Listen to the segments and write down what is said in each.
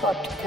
Podcast.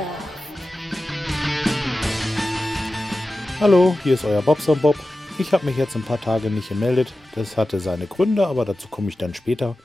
Hallo, hier ist euer Bobson Bob. Ich habe mich jetzt ein paar Tage nicht gemeldet. Das hatte seine Gründe, aber dazu komme ich dann später.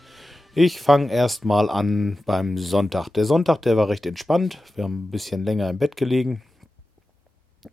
Ich fange erstmal an beim Sonntag. Der Sonntag, der war recht entspannt. Wir haben ein bisschen länger im Bett gelegen.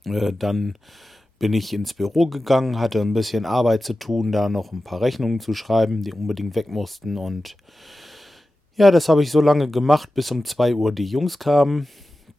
Äh, dann bin ich ins Büro gegangen, hatte ein bisschen Arbeit zu tun, da noch ein paar Rechnungen zu schreiben, die unbedingt weg mussten. Und ja, das habe ich so lange gemacht, bis um 2 Uhr die Jungs kamen.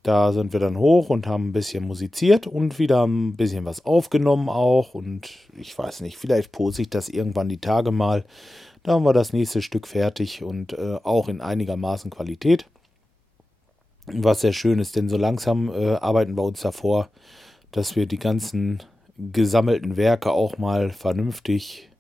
Da sind wir dann hoch und haben ein bisschen musiziert und wieder ein bisschen was aufgenommen auch. Und ich weiß nicht, vielleicht pose ich das irgendwann die Tage mal. Da haben wir das nächste Stück fertig und äh, auch in einigermaßen Qualität. Was sehr schön ist, denn so langsam äh, arbeiten wir uns davor, dass wir die ganzen gesammelten Werke auch mal vernünftig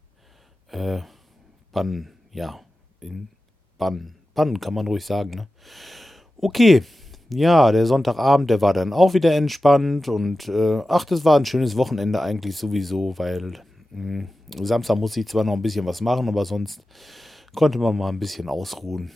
äh, bannen. Ja, in bannen. Bannen kann man ruhig sagen. Ne? Okay, ja, der Sonntagabend, der war dann auch wieder entspannt und äh, ach, das war ein schönes Wochenende eigentlich sowieso, weil mh, hm, Samstag muss ich zwar noch ein bisschen was machen, aber sonst konnte man mal ein bisschen ausruhen.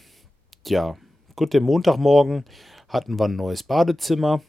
Ja, gut, den Montagmorgen hatten wir ein neues Badezimmer,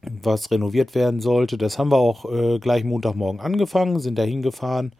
was renoviert werden sollte. Das haben wir auch äh, gleich Montagmorgen angefangen, sind da hingefahren.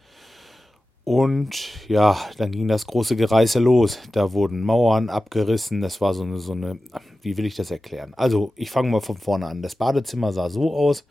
Und ja, dann ging das große Gereiße los. Da wurden Mauern abgerissen. Das war so eine, so eine, wie will ich das erklären? Also, ich fange mal von vorne an. Das Badezimmer sah so aus,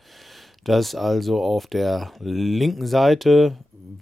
dass also auf der linken Seite,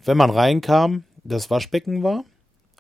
wenn man reinkam, das Waschbecken war.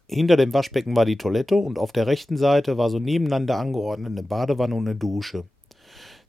Hinter dem Waschbecken war die Toilette und auf der rechten Seite war so nebeneinander angeordnet eine Badewanne und eine Dusche.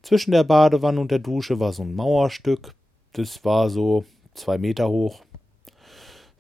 Zwischen der Badewanne und der Dusche war so ein Mauerstück. Das war so zwei Meter hoch.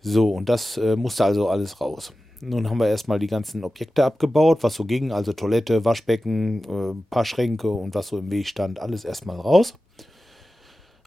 So, und das äh, musste also alles raus. Nun haben wir erstmal die ganzen Objekte abgebaut, was so ging, also Toilette, Waschbecken, äh, paar Schränke und was so im Weg stand, alles erstmal raus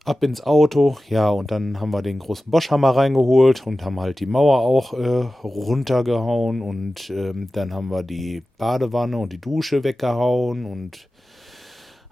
ab ins Auto. Ja, und dann haben wir den großen Boschhammer reingeholt und haben halt die Mauer auch äh, runtergehauen. Und ähm, dann haben wir die Badewanne und die Dusche weggehauen und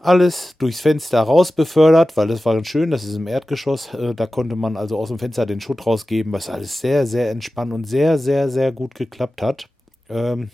alles durchs Fenster raus befördert, weil das war schön, das ist im Erdgeschoss. Äh, da konnte man also aus dem Fenster den Schutt rausgeben, was alles sehr, sehr entspannt und sehr, sehr, sehr gut geklappt hat. Ähm,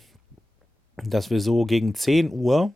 dass wir so gegen 10 Uhr,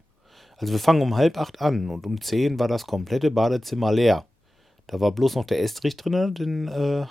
also wir fangen um halb acht an und um 10 war das komplette Badezimmer leer. Da war bloß noch der Estrich drin, den äh,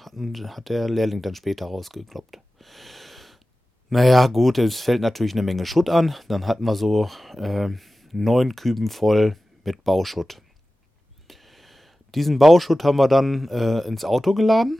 hat der Lehrling dann später rausgekloppt. Naja, gut, es fällt natürlich eine Menge Schutt an. Dann hatten wir so äh, neun Küben voll mit Bauschutt. Diesen Bauschutt haben wir dann äh, ins Auto geladen.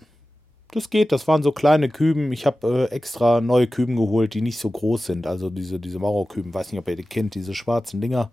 Das geht, das waren so kleine Küben. Ich habe äh, extra neue Küben geholt, die nicht so groß sind. Also diese, diese Mauerküben, weiß nicht, ob ihr die kennt, diese schwarzen Dinger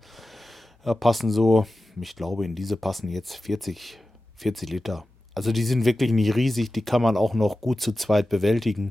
äh, passen so, ich glaube, in diese passen jetzt 40, 40 Liter. Also die sind wirklich nicht riesig, die kann man auch noch gut zu zweit bewältigen.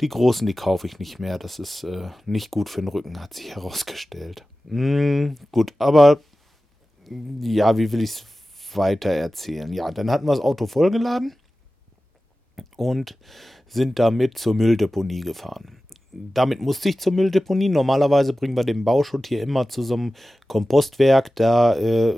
Die großen, die kaufe ich nicht mehr. Das ist äh, nicht gut für den Rücken, hat sich herausgestellt. Mm, gut, aber ja, wie will ich es weiter erzählen? Ja, dann hatten wir das Auto vollgeladen und sind damit zur Mülldeponie gefahren damit musste ich zur Mülldeponie. Normalerweise bringen wir den Bauschutt hier immer zu so einem Kompostwerk. Da äh,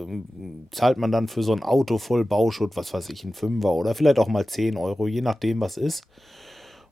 zahlt man dann für so ein Auto voll Bauschutt, was weiß ich, ein Fünfer oder vielleicht auch mal 10 Euro, je nachdem, was ist.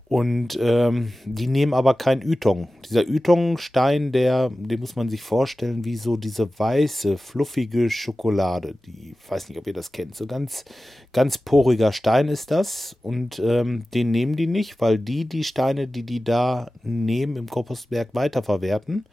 Und ähm, die nehmen aber kein Ytong. Dieser Ytong-Stein, der, den muss man sich vorstellen, wie so diese weiße, fluffige Schokolade. Die, ich weiß nicht, ob ihr das kennt. So ganz, ganz poriger Stein ist das. Und ähm, den nehmen die nicht, weil die die Steine, die die da nehmen, im Kompostberg weiterverwerten,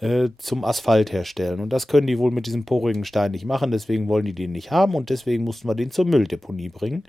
äh, zum Asphalt herstellen. Und das können die wohl mit diesem porigen Stein nicht machen. Deswegen wollen die den nicht haben und deswegen mussten wir den zur Mülldeponie bringen.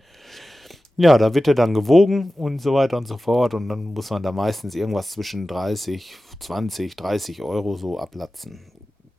Ja, da wird er dann gewogen und so weiter und so fort. Und dann muss man da meistens irgendwas zwischen 30, 20, 30 Euro so ablatzen.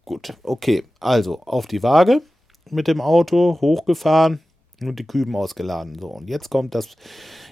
Gut, okay. Also auf die Waage mit dem Auto hochgefahren und die Küben ausgeladen. So, und jetzt kommt das,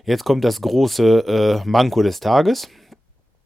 jetzt kommt das große äh, Manko des Tages.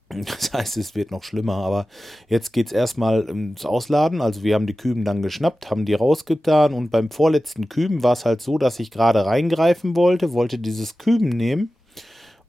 Das heißt, es wird noch schlimmer, aber jetzt geht es erstmal ins Ausladen. Also wir haben die Küben dann geschnappt, haben die rausgetan und beim vorletzten Küben war es halt so, dass ich gerade reingreifen wollte, wollte dieses Küben nehmen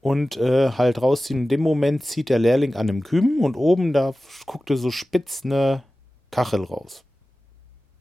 und äh, halt rausziehen. In dem Moment zieht der Lehrling an dem Küben und oben da guckte so spitz eine Kachel raus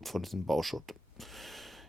von diesem Bauschutt.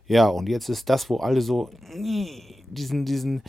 Ja, und jetzt ist das, wo alle so diesen, diesen,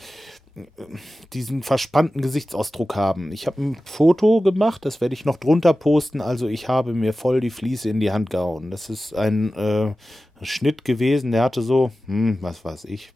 diesen verspannten Gesichtsausdruck haben. Ich habe ein Foto gemacht, das werde ich noch drunter posten. Also ich habe mir voll die Fliese in die Hand gehauen. Das ist ein äh, Schnitt gewesen, der hatte so, hm, was weiß ich,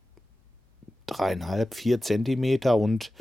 dreieinhalb, vier Zentimeter und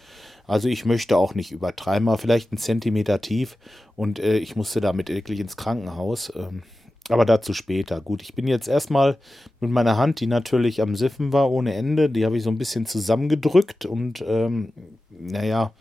also ich möchte auch nicht übertreiben, aber vielleicht einen Zentimeter tief und äh, ich musste damit wirklich ins Krankenhaus. Ähm, aber dazu später. Gut, ich bin jetzt erstmal mit meiner Hand, die natürlich am Siffen war ohne Ende, die habe ich so ein bisschen zusammengedrückt und ähm, naja,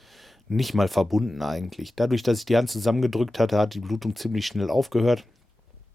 nicht mal verbunden eigentlich. Dadurch, dass ich die Hand zusammengedrückt hatte, hat die Blutung ziemlich schnell aufgehört.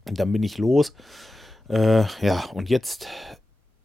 Und dann bin ich los. Äh, ja, und jetzt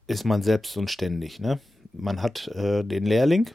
ist man selbst und ständig. Ne? Man hat äh, den Lehrling,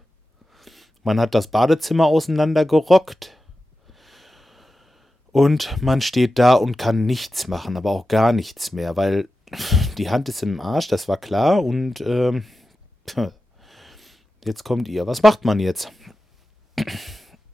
man hat das Badezimmer auseinandergerockt und man steht da und kann nichts machen, aber auch gar nichts mehr, weil die Hand ist im Arsch, das war klar. Und ähm, jetzt kommt ihr. Was macht man jetzt?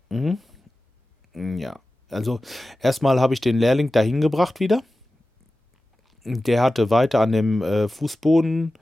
mhm. Ja, also erstmal habe ich den Lehrling dahin gebracht wieder. Der hatte weiter an dem äh, Fußboden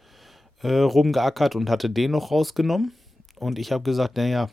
äh, rumgeackert und hatte den noch rausgenommen. Und ich habe gesagt, naja,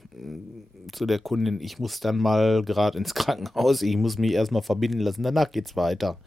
zu der Kundin, ich muss dann mal gerade ins Krankenhaus, ich muss mich erstmal verbinden lassen, danach geht's weiter.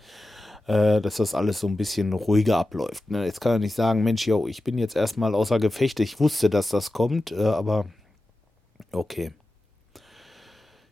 Äh, dass das alles so ein bisschen ruhiger abläuft. Ne? Jetzt kann er nicht sagen, Mensch, yo, ich bin jetzt erstmal außer Gefecht, ich wusste, dass das kommt, äh, aber okay.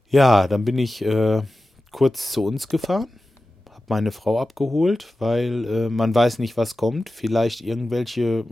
Ja, dann bin ich äh, kurz zu uns gefahren, habe meine Frau abgeholt, weil äh, man weiß nicht, was kommt. Vielleicht irgendwelche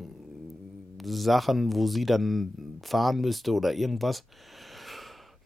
Sachen, wo sie dann fahren müsste oder irgendwas.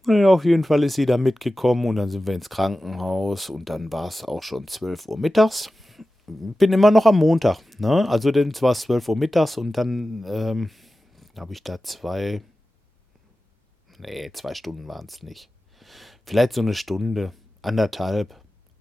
Naja, auf jeden Fall ist sie da mitgekommen und dann sind wir ins Krankenhaus und dann war es auch schon 12 Uhr mittags. Bin immer noch am Montag, ne? Also denn es war 12 Uhr mittags und dann ähm, habe ich da zwei, nee, zwei Stunden waren es nicht. Vielleicht so eine Stunde, anderthalb.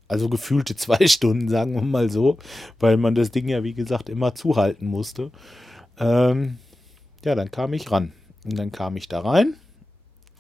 Also gefühlte zwei Stunden, sagen wir mal so, weil man das Ding ja, wie gesagt, immer zuhalten musste. Ähm, ja, dann kam ich ran. Und dann kam ich da rein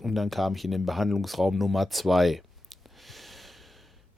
und dann kam ich in den Behandlungsraum Nummer 2.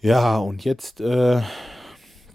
Ja, und jetzt äh,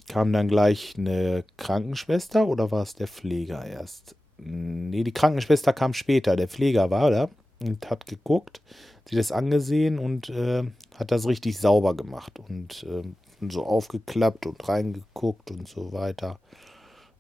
kam dann gleich eine Krankenschwester oder war es der Pfleger erst? Nee, die Krankenschwester kam später. Der Pfleger war da und hat geguckt, sich das angesehen und äh, hat das richtig sauber gemacht und äh, so aufgeklappt und reingeguckt und so weiter.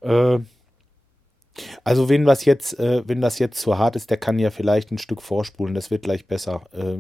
Äh, also wenn was jetzt, äh, wenn das jetzt zu hart ist, der kann ja vielleicht ein Stück vorspulen, das wird gleich besser. Äh,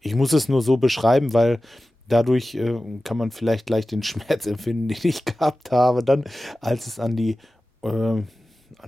ich muss es nur so beschreiben, weil dadurch äh, kann man vielleicht gleich den Schmerz empfinden, den ich gehabt habe, dann, als es an die, äh, an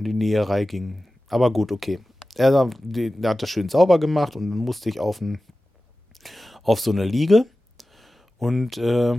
die Näherei ging. Aber gut, okay. Er, der hat das schön sauber gemacht und dann musste ich auf, ein, auf so eine Liege und äh,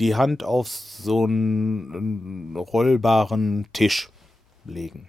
die Hand auf so einen rollbaren Tisch legen.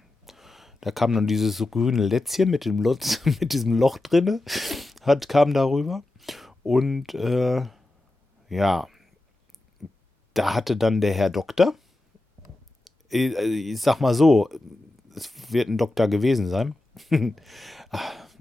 Da kam dann dieses grüne Lätzchen mit dem Lotz, mit diesem Loch drinne, hat kam darüber und äh, ja, da hatte dann der Herr Doktor, ich, ich sag mal so, es wird ein Doktor gewesen sein.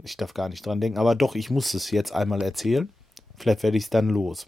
ich darf gar nicht dran denken, aber doch, ich muss es jetzt einmal erzählen. Vielleicht werde ich es dann los.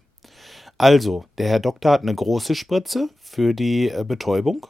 Also, der Herr Doktor hat eine große Spritze für die äh, Betäubung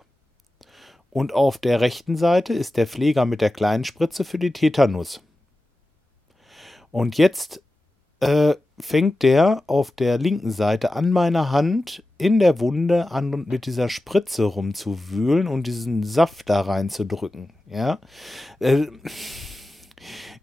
und auf der rechten Seite ist der Pfleger mit der kleinen Spritze für die Tetanus. Und jetzt äh, fängt der auf der linken Seite an meiner Hand in der Wunde an und mit dieser Spritze rumzuwühlen und diesen Saft da reinzudrücken. Ja, äh,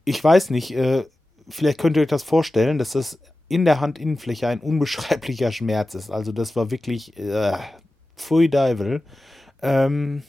ich weiß nicht, äh, vielleicht könnt ihr euch das vorstellen, dass das in der Handinnenfläche ein unbeschreiblicher Schmerz ist. Also das war wirklich äh, pfui Deivel. Ähm,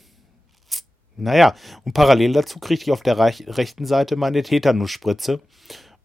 naja, und parallel dazu kriegte ich auf der rechten Seite meine Tetanusspritze.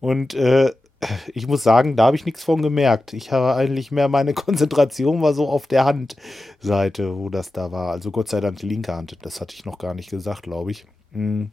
Und äh, ich muss sagen, da habe ich nichts von gemerkt. Ich habe eigentlich mehr meine Konzentration war so auf der Handseite, wo das da war. Also Gott sei Dank die linke Hand. Das hatte ich noch gar nicht gesagt, glaube ich. Hm.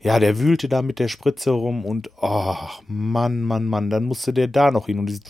Ja, der wühlte da mit der Spritze rum und oh, Mann, Mann, Mann, dann musste der da noch hin und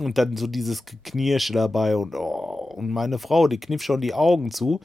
und dann so dieses Geknirsche dabei und oh, und meine Frau, die kniff schon die Augen zu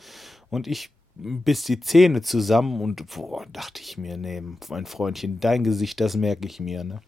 und ich bis die Zähne zusammen und boah, dachte ich mir, nee, mein Freundchen, dein Gesicht, das merke ich mir, ne?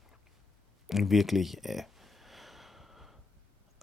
Wirklich, ey.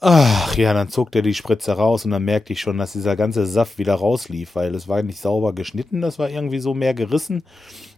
Ach ja, dann zog der die Spritze raus und dann merkte ich schon, dass dieser ganze Saft wieder rauslief, weil es war nicht sauber geschnitten, das war irgendwie so mehr gerissen.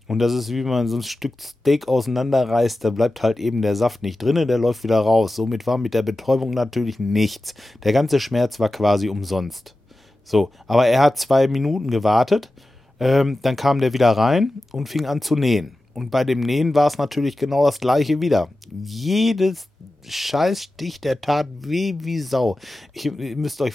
Und das ist wie man so ein Stück Steak auseinanderreißt, da bleibt halt eben der Saft nicht drin, der läuft wieder raus. Somit war mit der Betäubung natürlich nichts. Der ganze Schmerz war quasi umsonst. So, aber er hat zwei Minuten gewartet, ähm, dann kam der wieder rein und fing an zu nähen. Und bei dem Nähen war es natürlich genau das gleiche wieder. Jedes Scheißstich, der tat weh wie Sau. Ich, ihr müsst euch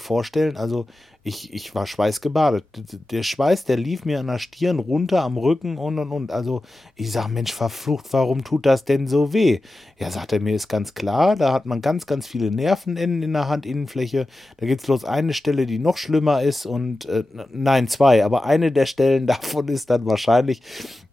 vorstellen, also ich, ich war schweißgebadet. Der Schweiß, der lief mir an der Stirn runter, am Rücken und und und. Also ich sag, Mensch, verflucht, warum tut das denn so weh? Ja, sagt er mir, ist ganz klar, da hat man ganz, ganz viele Nervenenden in der Handinnenfläche. Da gibt es bloß eine Stelle, die noch schlimmer ist und äh, nein, zwei, aber eine der Stellen davon ist dann wahrscheinlich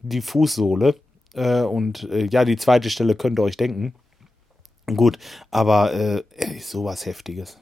die Fußsohle. Äh, und äh, ja, die zweite Stelle könnt ihr euch denken. Gut, aber äh, sowas Heftiges.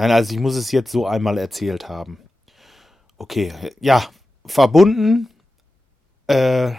Nein, also ich muss es jetzt so einmal erzählt haben. Okay, ja, verbunden. Äh,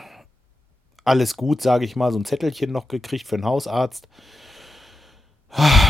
alles gut, sage ich mal. So ein Zettelchen noch gekriegt für den Hausarzt.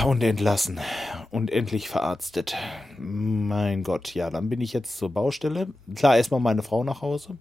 Und entlassen. Und endlich verarztet. Mein Gott, ja, dann bin ich jetzt zur Baustelle. Klar, erstmal meine Frau nach Hause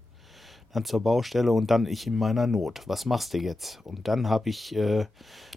dann zur Baustelle und dann ich in meiner Not. Was machst du jetzt? Und dann habe ich äh,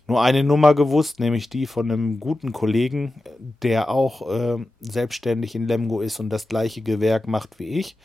nur eine Nummer gewusst, nämlich die von einem guten Kollegen, der auch äh, selbstständig in Lemgo ist und das gleiche Gewerk macht wie ich.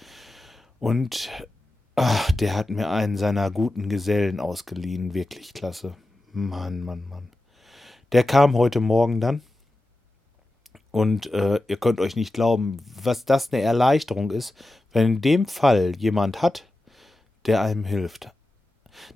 Und ach, der hat mir einen seiner guten Gesellen ausgeliehen. Wirklich klasse. Mann, Mann, Mann. Der kam heute Morgen dann. Und äh, ihr könnt euch nicht glauben, was das eine Erleichterung ist, wenn in dem Fall jemand hat, der einem hilft.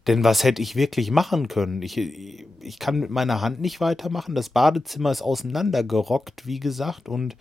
Denn was hätte ich wirklich machen können? Ich, ich kann mit meiner Hand nicht weitermachen. Das Badezimmer ist auseinandergerockt, wie gesagt. Und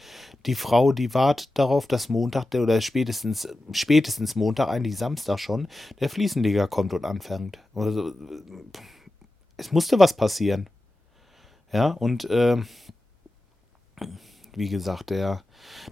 die Frau, die wartet darauf, dass Montag oder spätestens, spätestens Montag, eigentlich Samstag schon, der Fliesenleger kommt und anfängt. Also, es musste was passieren. Ja, und äh, wie gesagt, der,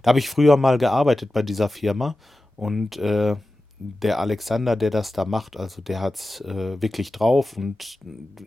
da habe ich früher mal gearbeitet bei dieser Firma. Und äh, der Alexander, der das da macht, also der hat es äh, wirklich drauf und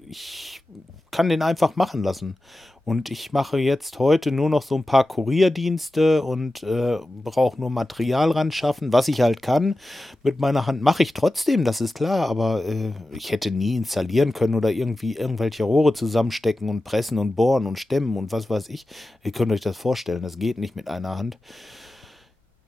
ich kann den einfach machen lassen. Und ich mache jetzt heute nur noch so ein paar Kurierdienste und äh, brauche nur Material ran schaffen, was ich halt kann. Mit meiner Hand mache ich trotzdem, das ist klar, aber äh, ich hätte nie installieren können oder irgendwie irgendwelche Rohre zusammenstecken und pressen und bohren und stemmen und was weiß ich. Ihr könnt euch das vorstellen, das geht nicht mit einer Hand.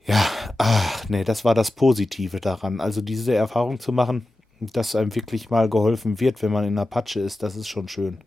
Ja, ach nee, das war das Positive daran. Also diese Erfahrung zu machen, dass einem wirklich mal geholfen wird, wenn man in der Patsche ist, das ist schon schön.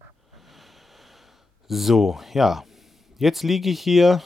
So, ja. Jetzt liege ich hier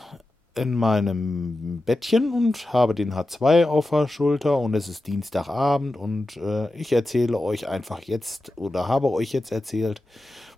in meinem Bettchen und habe den H2 auf der Schulter und es ist Dienstagabend und äh, ich erzähle euch einfach jetzt oder habe euch jetzt erzählt,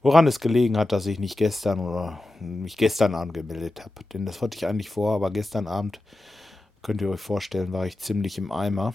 woran es gelegen hat, dass ich nicht gestern oder mich gestern angemeldet habe. Denn das hatte ich eigentlich vor, aber gestern Abend Könnt ihr euch vorstellen, war ich ziemlich im Eimer.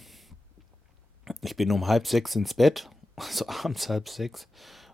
Ich bin um halb sechs ins Bett, also abends halb sechs,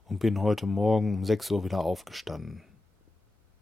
und bin heute Morgen um sechs Uhr wieder aufgestanden.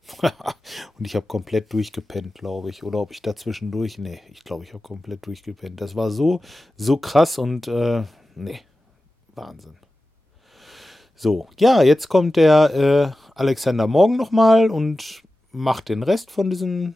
und ich habe komplett durchgepennt, glaube ich. Oder ob ich dazwischendurch. Nee, ich glaube, ich habe komplett durchgepennt. Das war so, so krass und äh, nee, Wahnsinn. So, ja, jetzt kommt der äh, Alexander morgen nochmal und macht den Rest von diesem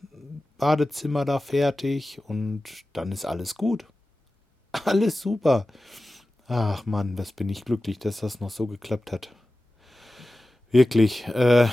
Badezimmer da fertig und dann ist alles gut. Alles super. Ach Mann, was bin ich glücklich, dass das noch so geklappt hat. Wirklich, äh,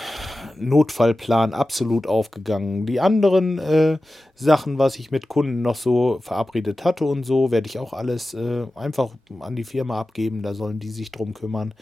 Notfallplan absolut aufgegangen. Die anderen äh, Sachen, was ich mit Kunden noch so verabredet hatte und so, werde ich auch alles äh, einfach an die Firma abgeben. Da sollen die sich drum kümmern,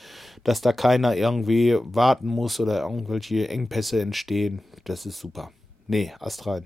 dass da keiner irgendwie warten muss oder irgendwelche Engpässe entstehen. Das ist super. Nee, Ast rein.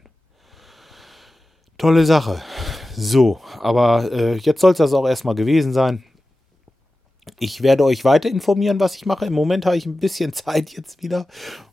Tolle Sache. So, aber äh, jetzt soll es das auch erstmal gewesen sein. Ich werde euch weiter informieren, was ich mache. Im Moment habe ich ein bisschen Zeit jetzt wieder,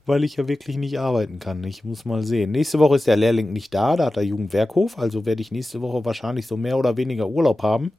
weil ich ja wirklich nicht arbeiten kann. Ich muss mal sehen. Nächste Woche ist der Lehrling nicht da, da hat der Jugendwerkhof. Also werde ich nächste Woche wahrscheinlich so mehr oder weniger Urlaub haben.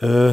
Äh,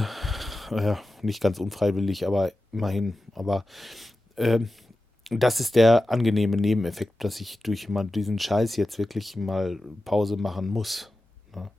ja, nicht ganz unfreiwillig, aber immerhin. Aber äh, das ist der angenehme Nebeneffekt, dass ich durch diesen Scheiß jetzt wirklich mal Pause machen muss. Ja.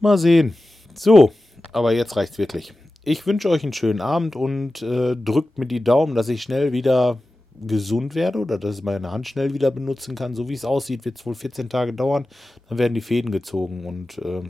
Mal sehen. So, aber jetzt reicht's wirklich. Ich wünsche euch einen schönen Abend und äh, drückt mir die Daumen, dass ich schnell wieder gesund werde oder dass ich meine Hand schnell wieder benutzen kann. So wie es aussieht, wird es wohl 14 Tage dauern. Dann werden die Fäden gezogen und äh,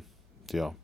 ja.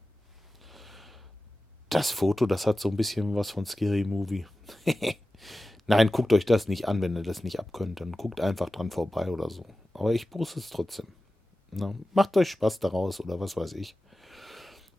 Das Foto, das hat so ein bisschen was von Scary Movie. Nein, guckt euch das nicht an, wenn ihr das nicht abkönnt. Dann guckt einfach dran vorbei oder so. Aber ich poste es trotzdem. Na, macht euch Spaß daraus oder was weiß ich.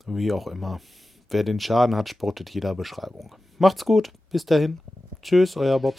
Wie auch immer. Wer den Schaden hat, sportet jeder Beschreibung. Macht's gut. Bis dahin. Tschüss, euer Bob.